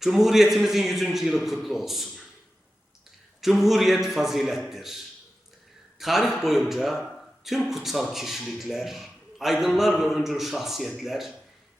Cumhuriyetimizin 100. yılı kutlu olsun. Cumhuriyet fazilettir. Tarih boyunca tüm kutsal kişilikler, aydınlar ve öncül şahsiyetler,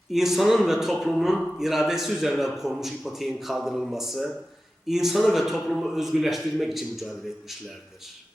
insanın ve toplumun iradesi üzerine konmuş ipoteğin kaldırılması, insanı ve toplumu özgürleştirmek için mücadele etmişlerdir.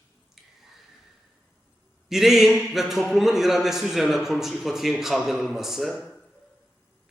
Bireyin ve toplumun iradesi üzerine konmuş ipoteğin kaldırılması,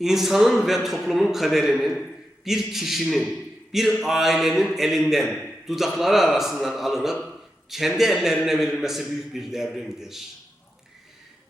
insanın ve toplumun kaderinin bir kişinin, bir ailenin elinden, dudakları arasından alınıp kendi ellerine verilmesi büyük bir devrimdir.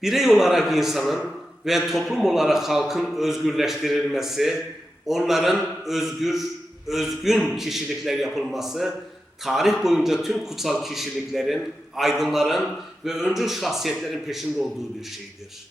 Birey olarak insanın ve toplum olarak halkın özgürleştirilmesi, onların özgür, özgün kişilikler yapılması, tarih boyunca tüm kutsal kişiliklerin, aydınların ve öncül şahsiyetlerin peşinde olduğu bir şeydir.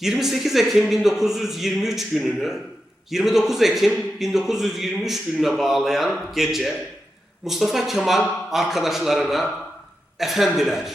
28 Ekim 1923 gününü 29 Ekim 1923 gününe bağlayan gece Mustafa Kemal arkadaşlarına efendiler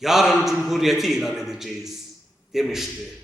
yarın cumhuriyeti ilan edeceğiz demişti.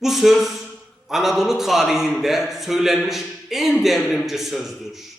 Bu söz Anadolu tarihinde söylenmiş en devrimci sözdür.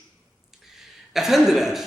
Efendiler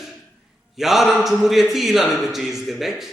yarın cumhuriyeti ilan edeceğiz demek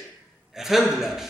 efendiler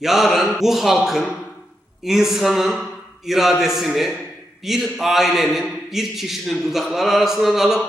yarın bu halkın insanın iradesini bir ailenin, bir kişinin dudakları arasından alıp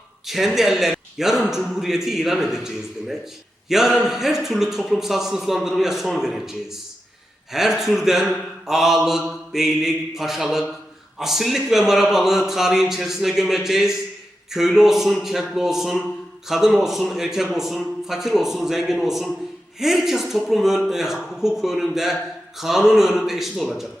kendi elleri yarın cumhuriyeti ilan edeceğiz demek. Yarın her türlü toplumsal sınıflandırmaya son vereceğiz. Her türden ağalık, beylik, paşalık, asillik ve marabalığı tarihin içerisine gömeceğiz. Köylü olsun, kentli olsun, kadın olsun, erkek olsun, fakir olsun, zengin olsun. Herkes toplum ön, e, hukuk önünde, kanun önünde eşit olacak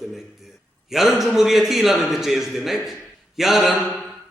demekti. Yarın cumhuriyeti ilan edeceğiz demek. Yarın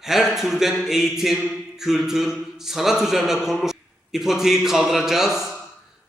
her türden eğitim, kültür, sanat üzerine konmuş ipoteği kaldıracağız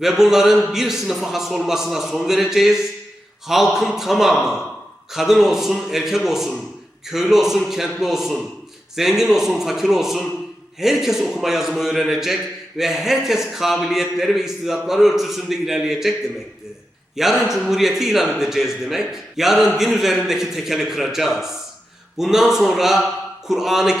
ve bunların bir sınıfa has olmasına son vereceğiz. Halkın tamamı, kadın olsun, erkek olsun, köylü olsun, kentli olsun, zengin olsun, fakir olsun, herkes okuma yazma öğrenecek ve herkes kabiliyetleri ve istidatları ölçüsünde ilerleyecek demekti. Yarın cumhuriyeti ilan edeceğiz demek. Yarın din üzerindeki tekeli kıracağız. Bundan sonra Kur'an-ı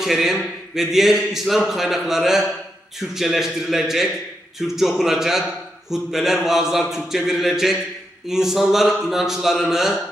Kerim ve diğer İslam kaynakları Türkçeleştirilecek, Türkçe okunacak, hutbeler, vaazlar Türkçe verilecek. İnsanlar inançlarını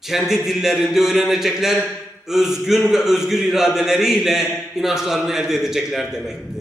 kendi dillerinde öğrenecekler. Özgün ve özgür iradeleriyle inançlarını elde edecekler demekti.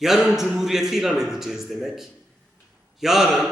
Yarın cumhuriyeti ilan edeceğiz demek. Yarın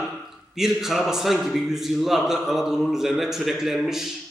bir karabasan gibi yüzyıllardır Anadolu'nun üzerine çöreklenmiş,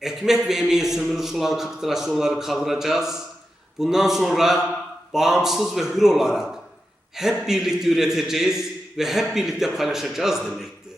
ekmek ve emeğin sömürüsü olan kapitülasyonları kaldıracağız. Bundan sonra bağımsız ve hür olarak hep birlikte üreteceğiz ve hep birlikte paylaşacağız demekti.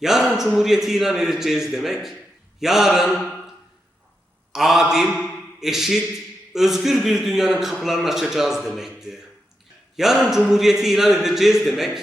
Yarın Cumhuriyeti ilan edeceğiz demek, yarın adil, eşit, özgür bir dünyanın kapılarını açacağız demekti. Yarın Cumhuriyeti ilan edeceğiz demek,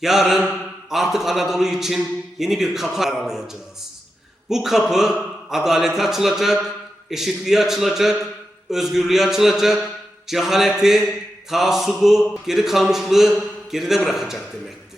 yarın artık Anadolu için yeni bir kapı aralayacağız. Bu kapı adalete açılacak, eşitliğe açılacak, özgürlüğe açılacak, cehaleti, taassubu, geri kalmışlığı geride bırakacak demekti.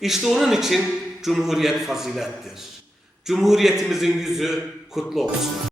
İşte onun için Cumhuriyet fazilettir. Cumhuriyetimizin yüzü kutlu olsun.